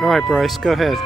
All right, Bryce, go ahead.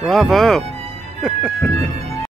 Bravo!